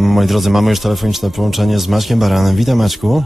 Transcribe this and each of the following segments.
Moi drodzy, mamy już telefoniczne połączenie z Maćkiem Baranem. Witam Maćku.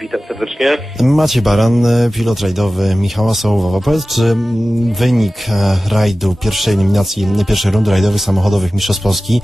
Witam serdecznie. Maciej Baran, e, pilot rajdowy Michała Sołowowa. Powiedz, czy mm, wynik e, rajdu, pierwszej eliminacji, pierwszej rundy rajdowych samochodowych Mistrzostw Polski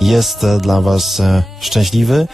jest e, dla Was szczęśliwy,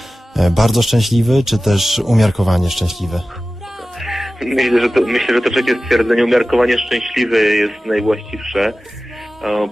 bardzo szczęśliwy, czy też umiarkowanie szczęśliwy? Myślę, że to, myślę, że to trzecie stwierdzenie umiarkowanie szczęśliwy jest najwłaściwsze.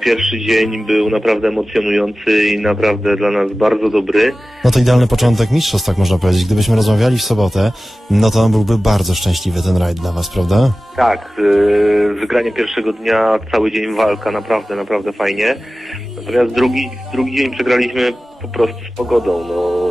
Pierwszy dzień był naprawdę emocjonujący i naprawdę dla nas bardzo dobry. No to idealny początek mistrzostw, tak można powiedzieć. Gdybyśmy rozmawiali w sobotę, no to byłby bardzo szczęśliwy ten rajd dla Was, prawda? Tak, yy, wygranie pierwszego dnia, cały dzień walka, naprawdę, naprawdę fajnie. Natomiast drugi, drugi dzień przegraliśmy po prostu z pogodą. No,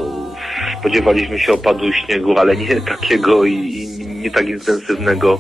spodziewaliśmy się opadu śniegu, ale nie takiego i, i nie tak intensywnego,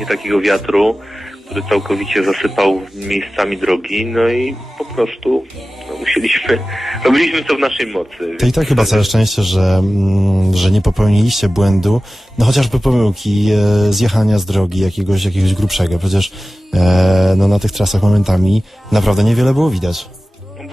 nie takiego wiatru, który całkowicie zasypał miejscami drogi. No i po prostu no, musieliśmy, robiliśmy co w naszej mocy. To i tak chyba całe szczęście, że, mm, że nie popełniliście błędu, no chociażby pomyłki, e, zjechania z drogi jakiegoś, jakiegoś grubszego. Przecież e, no, na tych trasach momentami naprawdę niewiele było widać.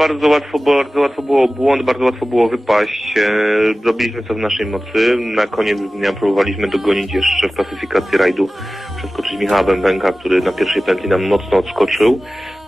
Bardzo łatwo, bardzo łatwo było błąd, bardzo łatwo było wypaść. E, robiliśmy co w naszej mocy. Na koniec dnia próbowaliśmy dogonić jeszcze w klasyfikacji rajdu, przeskoczyć Michała Bębenka, który na pierwszej pętli nam mocno odskoczył.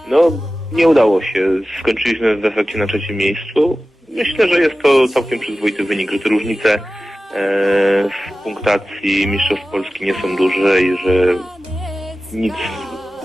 No, nie udało się. Skończyliśmy w efekcie na trzecim miejscu. Myślę, że jest to całkiem przyzwoity wynik, że te różnice e, w punktacji Mistrzostw Polski nie są duże i że nic,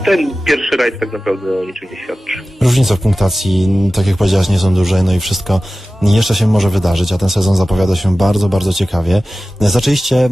ten pierwszy rajd tak naprawdę o niczym nie świadczy. Różnice w punktacji, tak jak powiedziałaś, nie są duże, no i wszystko jeszcze się może wydarzyć, a ten sezon zapowiada się bardzo, bardzo ciekawie. Zaczęliście e,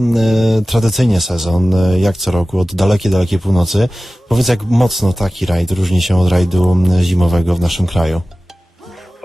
tradycyjnie sezon, e, jak co roku, od dalekiej, dalekiej północy. Powiedz, jak mocno taki rajd różni się od rajdu zimowego w naszym kraju?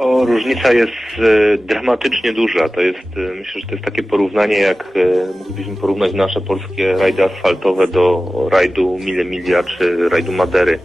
O, różnica jest e, dramatycznie duża. To jest, e, myślę, że to jest takie porównanie, jak e, moglibyśmy porównać nasze polskie rajdy asfaltowe do rajdu Mille Miglia czy rajdu Madery.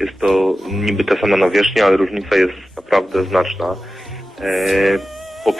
Jest to niby ta sama nawierzchnia, ale różnica jest naprawdę znaczna.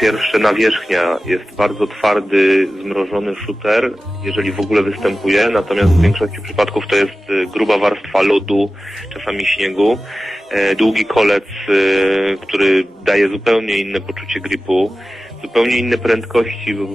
Pierwsze nawierzchnia jest bardzo twardy, zmrożony shooter, jeżeli w ogóle występuje, natomiast w większości przypadków to jest e, gruba warstwa lodu, czasami śniegu, e, długi kolec, e, który daje zupełnie inne poczucie gripu, zupełnie inne prędkości, bo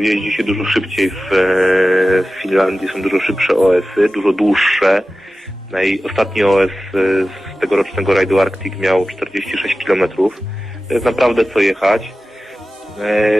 jeździ się dużo szybciej w, e, Finlandii, są dużo szybsze OS-y, dużo dłuższe. Naj, ostatni OS e, z tegorocznego rajdu Arctic miał 46 kilometrów. To jest naprawdę co jechać. E,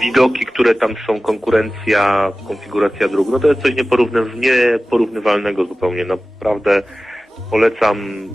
widoki, które tam są, konkurencja, konfiguracja dróg, no to jest coś nieporówny- nieporównywalnego zupełnie. Naprawdę polecam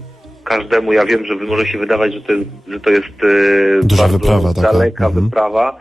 każdemu. Ja wiem, że może się wydawać, że to jest, że to jest e, Duża bardzo wyprawa taka. daleka Mhm. wyprawa,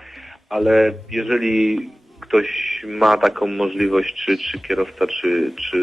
ale jeżeli ktoś ma taką możliwość, czy, czy kierowca, czy, czy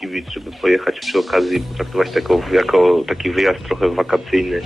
kibic, żeby pojechać przy okazji, potraktować to jako, jako taki wyjazd trochę wakacyjny,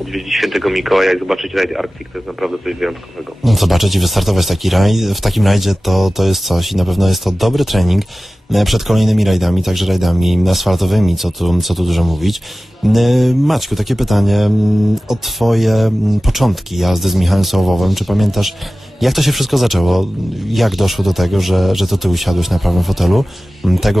odwiedzić świętego Mikołaja i zobaczyć rajd Arctic, to jest naprawdę coś wyjątkowego. No, zobaczyć i wystartować taki rajd, w takim rajdzie to, to jest coś i na pewno jest to dobry trening e, przed kolejnymi rajdami, także rajdami asfaltowymi, co tu, co tu dużo mówić. E, Maćku, takie pytanie mm, o twoje mm, początki jazdy z Michałem Sołowowym. Czy pamiętasz, jak to się wszystko zaczęło? Jak doszło do tego, że, że to ty usiadłeś na prawym fotelu mm, tego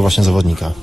właśnie zawodnika?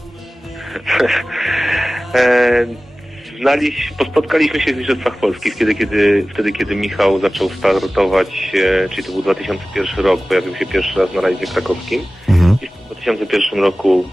E, znaliś, spotkaliśmy się w Mistrzostwach Polskich wtedy kiedy, wtedy, kiedy Michał zaczął startować, e, czyli to był 2001 rok, pojawił się pierwszy raz na rajdzie krakowskim. Mhm. I w 2001 roku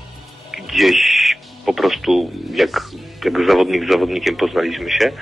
gdzieś po prostu jak, jak zawodnik z zawodnikiem poznaliśmy się.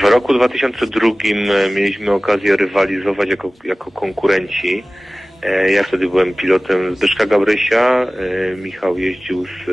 W roku 2002 e, mieliśmy okazję rywalizować jako, jako konkurenci. E, Ja wtedy byłem pilotem Zbyszka Gabrysia, e, Michał jeździł z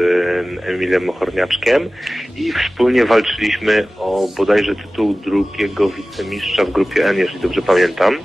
Emilem Ochorniaczkiem i wspólnie walczyliśmy o bodajże tytuł drugiego wicemistrza w grupie N, jeżeli dobrze pamiętam.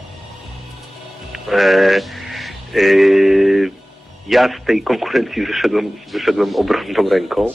E, ja z tej konkurencji wyszedłem, wyszedłem obronną ręką.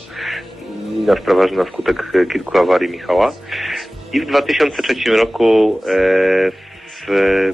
Inna sprawa, że na skutek kilku awarii Michała. I w 2003 roku w,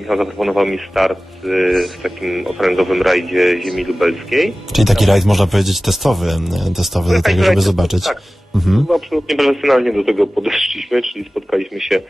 Michał zaproponował mi start e, w takim okręgowym rajdzie ziemi lubelskiej. Czyli taki rajd, można powiedzieć, testowy, e, testowy do tego, żeby zobaczyć. Tak. Mhm. No, absolutnie profesjonalnie do tego podeszliśmy, czyli spotkaliśmy się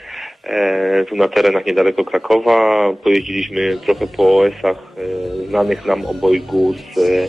e, tu na terenach niedaleko Krakowa, pojeździliśmy trochę po OS-ach e, znanych nam obojgu z, e,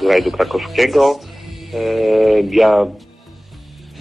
z rajdu krakowskiego. Ja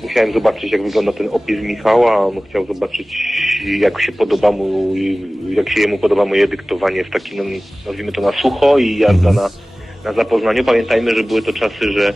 musiałem zobaczyć, jak wygląda ten opis Michała. On chciał zobaczyć, jak się podoba mu, jak się jemu podoba moje dyktowanie w takim, nazwijmy to na sucho i jazda na, na zapoznaniu. Pamiętajmy, że były to czasy, że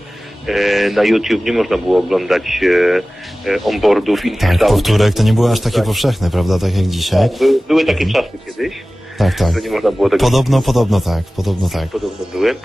e, na YouTube nie można było oglądać e, e, onboardów Tak, powtórek to nie było aż takie powszechne, prawda, tak jak dzisiaj. Tak, By, były takie czasy kiedyś, Tak, tak. że nie można było tego Podobno, podobno tak, podobno tak. podobno były.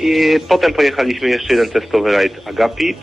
I potem pojechaliśmy jeszcze jeden testowy rajd Agapit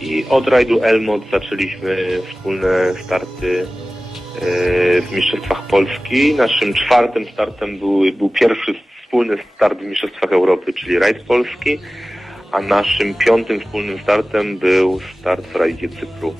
i od rajdu Elmot zaczęliśmy wspólne starty e, w Mistrzostwach Polski. Naszym czwartym startem był, był pierwszy wspólny start w Mistrzostwach Europy, czyli rajd Polski, a naszym piątym wspólnym startem był start w rajdzie Cypru.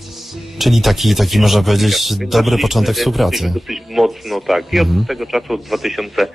Czyli taki, taki można powiedzieć, dobry początek współpracy. Dosyć mocno, tak. I od tego czasu, od 2003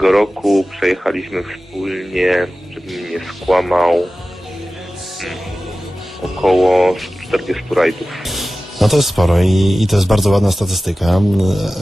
roku przejechaliśmy wspólnie, żebym nie skłamał, około 140 rajdów. No to jest sporo i, i to jest bardzo ładna statystyka.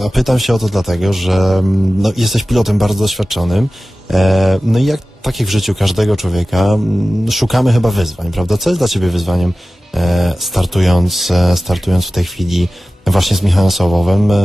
A pytam się o to dlatego, że mm, no, jesteś pilotem bardzo doświadczonym. E, no i jak tak jak w życiu każdego człowieka, mm, szukamy chyba wyzwań, prawda? Co jest dla Ciebie wyzwaniem e, startując, e, startując w tej chwili właśnie z Michałem Sołowem, e,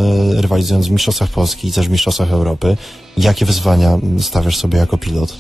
rywalizując w Mistrzostwach Polski i też w Mistrzostwach Europy? Jakie wyzwania mm, stawiasz sobie jako pilot?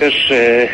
Też e,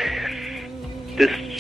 to jest,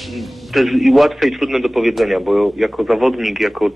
to jest i łatwe i trudne do powiedzenia, bo jako zawodnik, jako,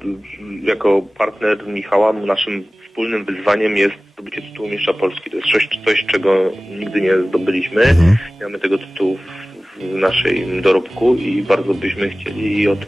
jako partner Michała, naszym wspólnym wyzwaniem jest zdobycie tytułu mistrza Polski. To jest coś, coś czego nigdy nie zdobyliśmy. Nie mamy tego tytułu w, w naszym dorobku i bardzo byśmy chcieli i od e,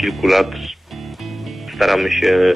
kilku lat staramy się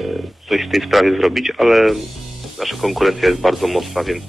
coś w tej sprawie zrobić, ale nasza konkurencja jest bardzo mocna, więc,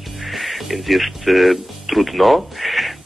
więc jest e, trudno.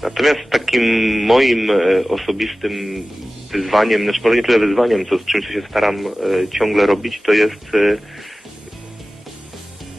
Natomiast takim moim e, osobistym wyzwaniem, znaczy może nie tyle wyzwaniem, co z czym się staram e, ciągle robić, to jest e,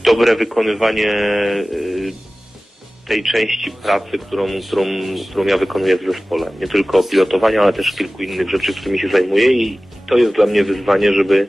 dobre wykonywanie tej części pracy, którą, którą, którą ja wykonuję w zespole. Nie tylko pilotowania, ale też kilku innych rzeczy, którymi się zajmuję i to jest dla mnie wyzwanie, żeby,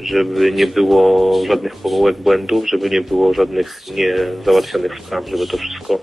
żeby nie było żadnych pomyłek, błędów, żeby nie było żadnych niezałatwionych spraw, żeby to wszystko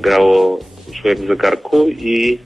grało szło jak w zegarku i,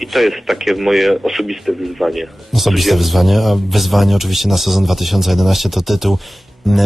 i to jest takie moje osobiste wyzwanie. Osobiste wyzwanie, a wyzwanie oczywiście na sezon 2011 to tytuł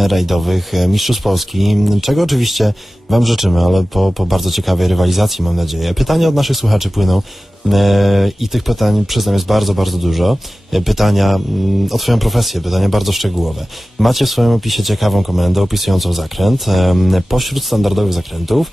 rajdowych e, Mistrzostw Polski, czego oczywiście Wam życzymy, ale po, po bardzo ciekawej rywalizacji mam nadzieję. Pytania od naszych słuchaczy płyną e, i tych pytań przyznam jest bardzo, bardzo dużo. E, pytania m, o Twoją profesję, pytania bardzo szczegółowe. Macie w swoim opisie ciekawą komendę opisującą zakręt. E, pośród standardowych zakrętów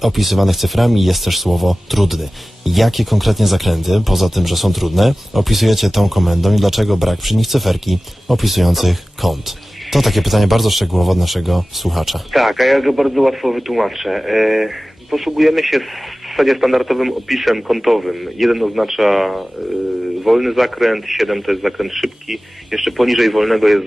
opisywanych cyframi jest też słowo trudny. Jakie konkretnie zakręty, poza tym, że są trudne, opisujecie tą komendą i dlaczego brak przy nich cyferki opisujących kąt? To takie pytanie bardzo szczegółowe od naszego słuchacza. Tak, a ja go bardzo łatwo wytłumaczę. E, posługujemy się w zasadzie standardowym opisem kątowym. Jeden oznacza e, wolny zakręt, 7 to jest zakręt szybki. Jeszcze poniżej wolnego jest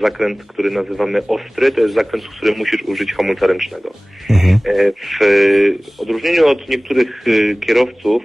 zakręt, który nazywamy ostry, to jest zakręt, w którym musisz użyć hamulca ręcznego. Mhm. E, w odróżnieniu od niektórych kierowców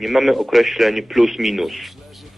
nie mamy określeń plus minus.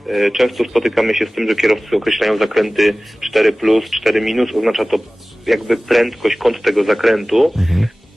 E, Często spotykamy się z tym, że kierowcy określają zakręty 4 plus, 4 minus, oznacza to jakby prędkość, kąt tego zakrętu,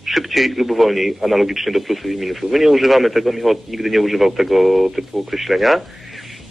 szybciej lub wolniej, analogicznie do plusów i minusów. My nie używamy tego, Michał nigdy nie używał tego typu określenia.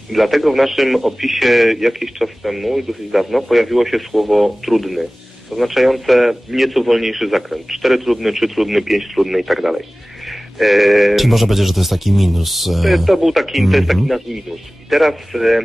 Dlatego w naszym opisie jakiś czas temu, i dosyć dawno, pojawiło się słowo trudny, oznaczające nieco wolniejszy zakręt. 4 trudny, 3 trudny, 5 trudny i tak dalej. E, Czyli można powiedzieć, że to jest taki minus. to, E, to był taki, to jest taki nasz minus. I teraz e, e,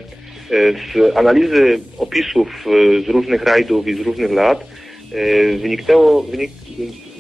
z analizy opisów e, z różnych rajdów i z różnych lat e, wyniknęło, wynik,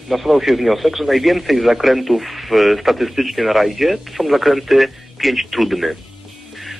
nasuwał się wniosek, że najwięcej zakrętów statystycznie na rajdzie to są zakręty 5 trudny.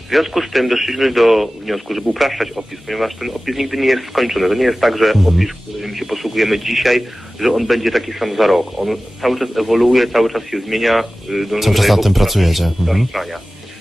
W związku z tym doszliśmy do wniosku, żeby upraszczać opis, ponieważ ten opis nigdy nie jest skończony. To nie jest tak, że opis, którym się posługujemy dzisiaj, że on będzie taki sam za rok. On cały czas ewoluuje, cały czas się zmienia. y, Cały czas nad tym pracujecie. Mhm.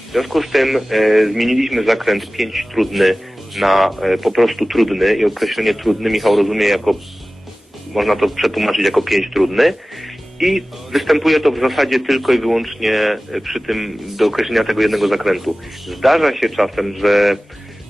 W związku z tym e, zmieniliśmy zakręt 5 trudny na e, po prostu trudny i określenie trudny Michał rozumie jako, można to przetłumaczyć jako 5 trudny i występuje to w zasadzie tylko i wyłącznie e, przy tym do określenia tego jednego zakrętu. Zdarza się czasem, że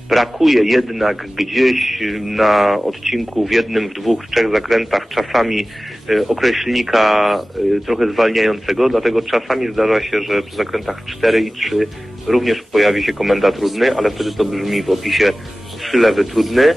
brakuje jednak gdzieś na odcinku w jednym, w dwóch, w trzech zakrętach czasami e, określnika e, trochę zwalniającego, dlatego czasami zdarza się, że przy zakrętach 4 i 3 również pojawi się komenda trudny, ale wtedy to brzmi w opisie trzy lewy trudny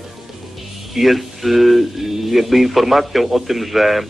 jest jakby informacją o tym, że,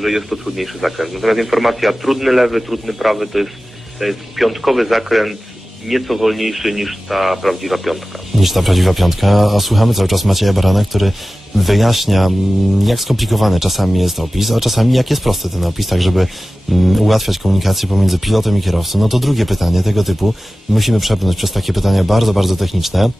że jest to trudniejszy zakręt. Natomiast informacja trudny lewy, trudny prawy to jest, to jest piątkowy zakręt, nieco wolniejszy niż ta prawdziwa piątka. niż ta prawdziwa piątka, a słuchamy cały czas Macieja Barana, który wyjaśnia, mm, jak skomplikowany czasami jest opis, a czasami jak jest prosty ten opis, tak żeby mm, ułatwiać komunikację pomiędzy pilotem i kierowcą. No to drugie pytanie tego typu musimy przepchnąć przez takie pytania bardzo, bardzo techniczne.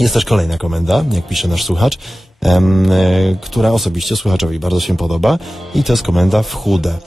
Jest też kolejna komenda, jak pisze nasz słuchacz, em, e, która osobiście słuchaczowi bardzo się podoba i to jest komenda w chude.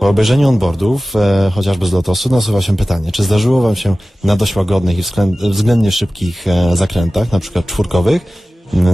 Po obejrzeniu onboardów, e, chociażby z Lotosu, nasuwa się pytanie, czy zdarzyło Wam się na dość łagodnych i względ, względnie szybkich e, zakrętach, na przykład czwórkowych,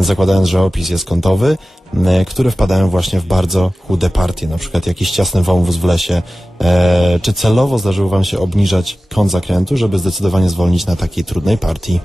zakładając, że opis jest kątowy, m, które wpadają właśnie w bardzo chude partie, na przykład jakiś ciasny wąwóz w lesie, e, czy celowo zdarzyło Wam się obniżać kąt zakrętu, żeby zdecydowanie zwolnić na takiej trudnej partii?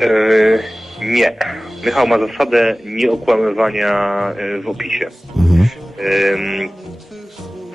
Yy, nie. Michał ma zasadę nieokłamywania yy, w opisie. Ym,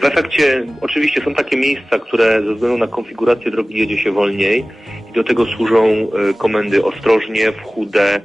W efekcie oczywiście są takie miejsca, które ze względu na konfigurację drogi jedzie się wolniej i do tego służą y, komendy ostrożnie, w chude,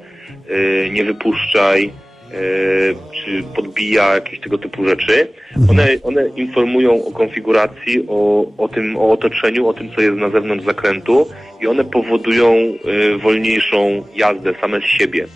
nie wypuszczaj, czy podbija, jakieś tego typu rzeczy. One, one informują o konfiguracji, o, o tym, o otoczeniu, o tym, co jest na zewnątrz zakrętu i one powodują y, wolniejszą jazdę same z siebie.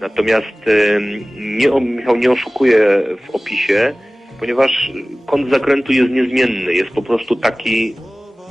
Natomiast ym, nie, Michał nie oszukuje w opisie, ponieważ kąt zakrętu jest niezmienny, jest po prostu taki,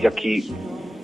jaki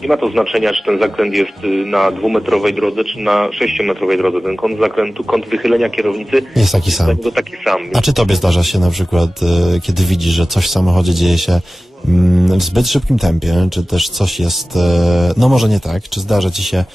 nie ma to znaczenia, czy ten zakręt jest y, na dwumetrowej drodze, czy na sześciometrowej drodze. Ten kąt zakrętu, kąt wychylenia kierownicy Jest taki sam. niego taki sam. A czy tobie zdarza się na przykład, e, kiedy widzisz, że coś w samochodzie dzieje się mm, w zbyt szybkim tempie, czy też coś jest, e, no może nie tak, czy zdarza ci się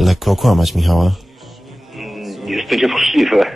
lekko okłamać Michała? Jest to niemożliwe.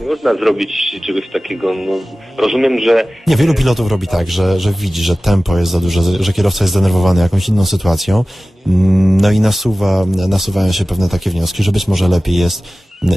Nie można zrobić czegoś takiego. No, rozumiem, że Nie, wielu pilotów robi tak, że, że widzi, że tempo jest za duże, że kierowca jest zdenerwowany jakąś inną sytuacją, mm, no i nasuwa, nasuwają się pewne takie wnioski, że być może lepiej jest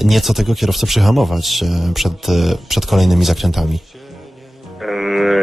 nieco tego kierowcę przyhamować e, przed, e, przed kolejnymi zakrętami.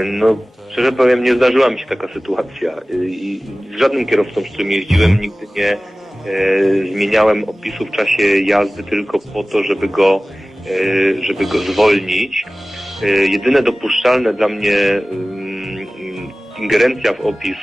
No, szczerze powiem, nie zdarzyła mi się taka sytuacja. I z żadnym kierowcą, z którym jeździłem, nigdy nie zmieniałem opisu w czasie jazdy tylko po to, żeby go, e, żeby go zwolnić. E, jedyne dopuszczalne dla mnie ym, ingerencja w opis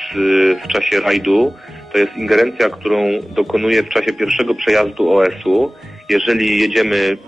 w czasie rajdu to jest ingerencja, którą dokonuję w czasie pierwszego przejazdu OS-u. Jeżeli jedziemy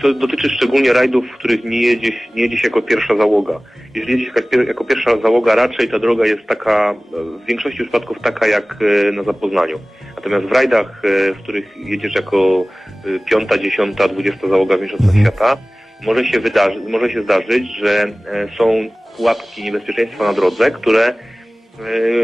to dotyczy szczególnie rajdów, w których nie jedzie, nie jedzie się jako pierwsza załoga. Jeżeli jedzie się jako pier- jako pierwsza załoga, raczej ta droga jest taka, w większości przypadków taka jak e, na zapoznaniu. Natomiast w rajdach, e, w których jedziesz jako e, piąta, dziesiąta, dwudziesta załoga w Mistrzostwach Świata, może się, wydarzy, może się zdarzyć, że są pułapki niebezpieczeństwa na drodze, które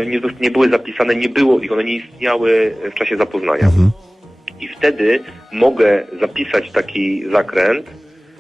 nie, nie były zapisane, nie było ich, one nie istniały w czasie zapoznania i wtedy mogę zapisać taki zakręt,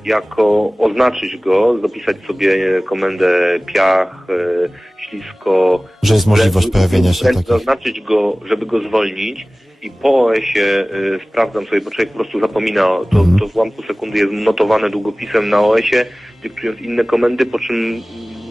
jako oznaczyć go, zapisać sobie komendę piach, e, ślisko. Że jest możliwość wręcz- pojawienia się takich- Zaznaczyć go, żeby go zwolnić i po OS-ie e, sprawdzam sobie, bo człowiek po prostu zapomina, to, Mhm. to w ułamku sekundy jest notowane długopisem na OS-ie, dyktując inne komendy, po czym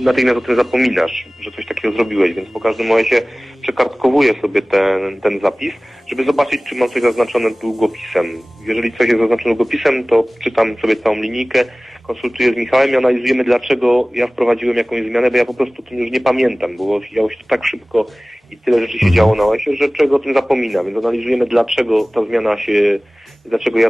natychmiast o tym zapominasz, że coś takiego zrobiłeś, więc po każdym OS-ie przekartkowuję sobie ten, ten zapis, żeby zobaczyć, czy mam coś zaznaczone długopisem. Jeżeli coś jest zaznaczone długopisem, to czytam sobie całą linijkę, konsultuję z Michałem i analizujemy, dlaczego ja wprowadziłem jakąś zmianę, bo ja po prostu o tym już nie pamiętam, bo działo się to tak szybko i tyle rzeczy się działo na OS-ie, że czego o tym zapominam, więc analizujemy, dlaczego ta zmiana się, dlaczego ja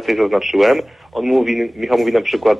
coś zaznaczyłem. On mówi, Michał mówi na przykład,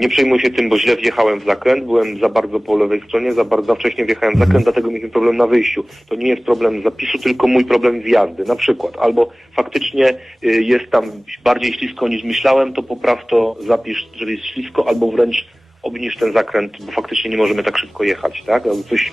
Nie przejmuj się tym, bo źle wjechałem w zakręt, byłem za bardzo po lewej stronie, za bardzo za wcześnie wjechałem w zakręt, dlatego mieliśmy problem na wyjściu. To nie jest problem zapisu, tylko mój problem z jazdy, na przykład. Albo faktycznie y, jest tam bardziej ślisko niż myślałem, to popraw to, zapisz, że jest ślisko, albo wręcz obniż ten zakręt, bo faktycznie nie możemy tak szybko jechać, tak? Albo coś,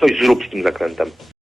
coś zrób z tym zakrętem.